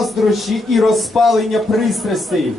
заздрощі і розпалення пристрастей.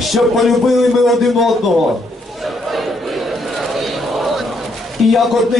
Щоб полюбили ми один одного. І як одне.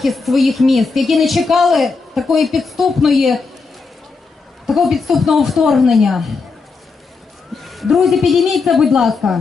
Захист своїх міст, які не чекали такої підступної, такого підступного вторгнення. Друзі, підійміться, будь ласка.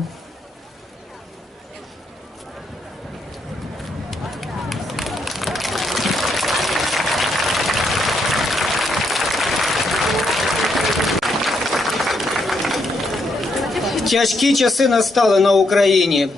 Тяжкі часи настали на Україні.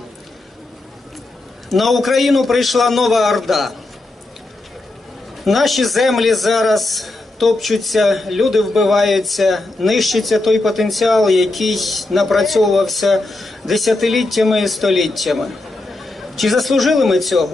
На Україну прийшла нова орда. Наші землі зараз топчуться, люди вбиваються, нищиться той потенціал, який напрацьовувався десятиліттями і століттями. Чи заслужили ми цього?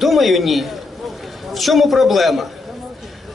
Думаю, ні. В чому проблема?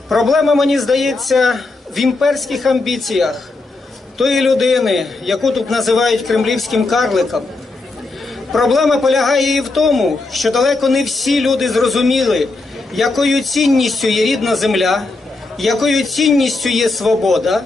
Проблема, мені здається, в імперських амбіціях тої людини, яку тут називають кремлівським карликом. Проблема полягає і в тому, що далеко не всі люди зрозуміли, якою цінністю є рідна земля, якою цінністю є свобода,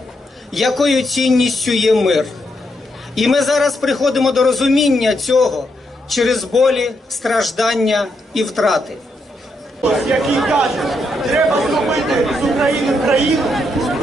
якою цінністю є мир. І ми зараз приходимо до розуміння цього через болі, страждання і втрати. який каже, треба зробити з України країну,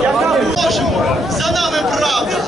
яка можемо. За нами правда.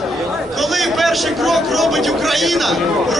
Перший крок робить Україна,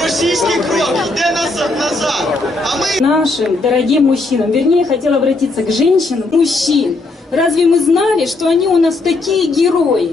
російський крок йде назад. назад. А ми нашим дорогим мужчинам. Вернее, хотела обратиться к женщинам, мужчин. Разве мы знали, что они у нас такие герои?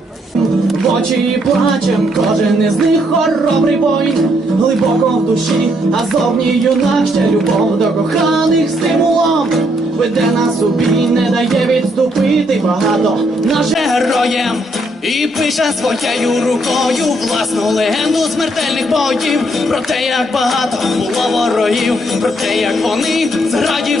В очі плачем, кожен із них хоробрий воїн, глибоко в душі, а зовні юнак ще любов до коханих стимулом. Веде нас у бій, не дає відступити багато нашим героєм. І пише своєю рукою власну легенду смертельних боїв про те, як багато було ворогів, про те, як вони з градів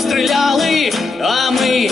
стріляли, а ми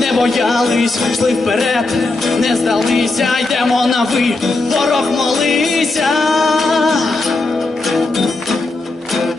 не боялись, йшли вперед, не здалися, йдемо на ви, ворог молися,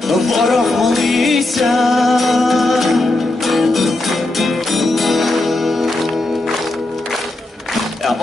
ворог молися.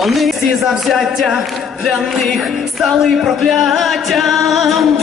Вони всі завзяття для них стали прокляттям.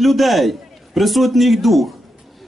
людей, присутній дух,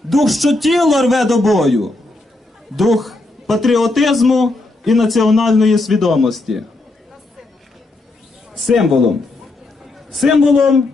дух, що тіло рве до бою, дух патріотизму і національної свідомості. Символом. Символом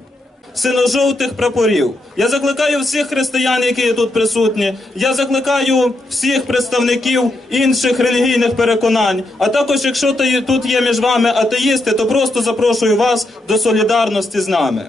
синьо-жовтих прапорів. Я закликаю всіх християн, які тут присутні. Я закликаю всіх представників інших релігійних переконань. А також, якщо тут є між вами атеїсти, то просто запрошую вас до солідарності з нами.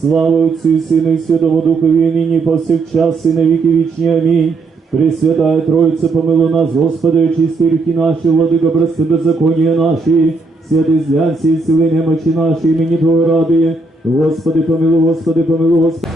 Слава Отцю Сину і Святому Духові, нині повсякчас і на віки вічні. Амінь. Пресвятая Тройця, помилуй нас, Господи, очисти ріки наші, владико, прости беззаконія наші, святий злянці і сили немочі наші, імені Твого ради. Господи, помилуй, Господи, помилуй, Господи.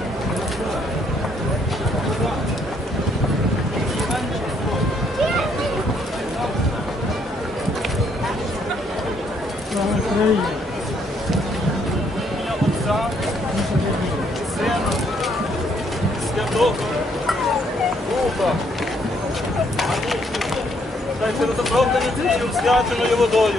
Через окроплення цією свяченою водою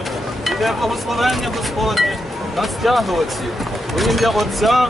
іде благословення Господнє на стягувачі в ім'я Отця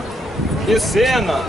і Сина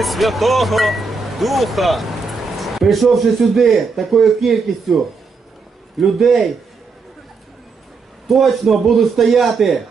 і Святого Духа. Прийшовши сюди такою кількістю людей, точно буду стояти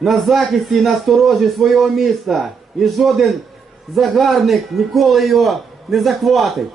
на захисті і на сторожі свого міста. І жоден загарбник ніколи його не захватить.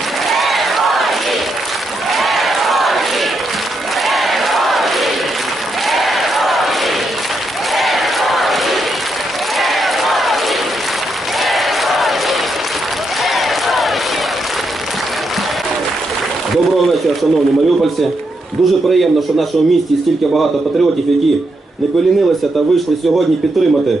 Доброго вечора, шановні маріупольці. Дуже приємно, що в нашому місті стільки багато патріотів, які не полінилися та вийшли сьогодні підтримати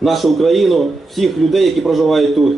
нашу Україну, всіх людей, які проживають тут.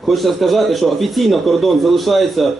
Хочеться сказати, що офіційно кордон залишається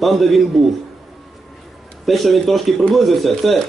там, де він був. Те, що він трошки приблизився, це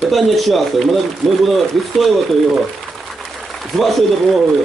питання часу. Ми, будемо відстоювати його з вашою допомогою,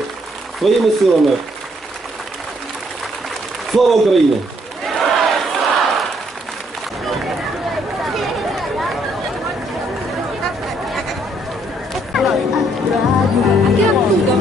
своїми силами. Слава Україні!